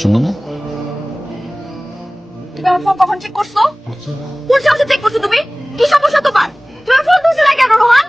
শুনো না। ফোন কখন চেক করছ? কোন সাহসে চেক করছ তুমি? কি সমস্যা তোমার? তুমি ফোন তুলছো না কেন রোহান?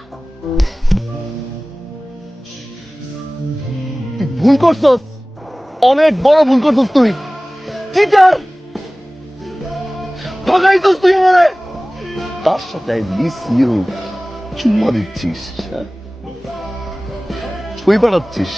তুই ভুল করছস। অনেক বড় ভুল করছস তুই। টিচার ঠকাইছস তুই আমারে। তার সাথে মিস ইউ চুম্মা দিচ্ছিস? ছুঁই পাঠাচ্ছিস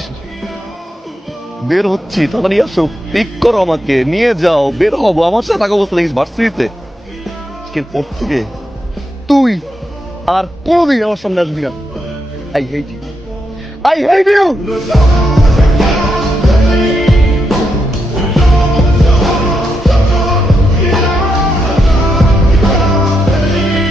বের হচ্ছি, তাড়াতাড়ি আসো। পিক করো আমাকে, নিয়ে যাও, বের হব। আমার সাথে থাকা অবস্থা দেখিস ভার্সিটিতে। পর থেকে তুই আর কোনোদিন আমার সামনে আসবি না। I hate I hate you!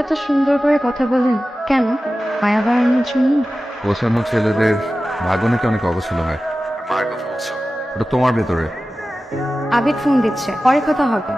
এত সুন্দর করে কথা বলেন কেন? মায়া বাড়ানোর জন্য? গোছানো ছেলেদের ভাগ্য নাকি অনেক অগোছালো হয়। মায়ের কথা বলছো? ওটা তোমার ভেতরে। আবিদ ফোন দিচ্ছে পরে কথা হবে।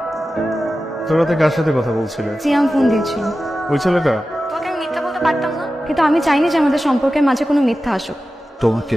তোরা তো কার সাথে কথা বলছিলে? সিয়াম ফোন দিচ্ছিল ওই ছেলেটা? তোকে আমি মিথ্যা বলতে পারতাম না? কিন্তু আমি চাইনি যে আমাদের সম্পর্কের মাঝে কোনো মিথ্যা আসুক। তোমাকে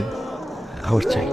আবার চাই।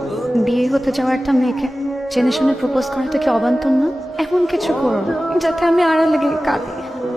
বিয়ে হতে যাওয়া একটা মেয়েকে জেনে শুনে প্রপোজ করাটা কি অবান্তর না? এমন কিছু করো না, যাতে আমি আড়ালে গিয়ে কাঁদি।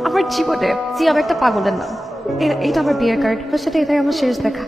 আমার জীবনে সিয়াম একটা পাগলের নাম। এটা আমার বিয়ের কার্ড ওর সাথে এটাই আমার শেষ দেখা।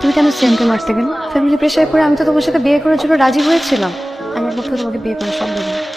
তুমি কেন সিয়ামকে মারতে গেলে? ফ্যামিলি প্রেশার করে আমি তো তোমার সাথে বিয়ে করার জন্য রাজি হয়েছিলাম। আমার পক্ষে তোমাকে বিয়ে করা সম্ভব না।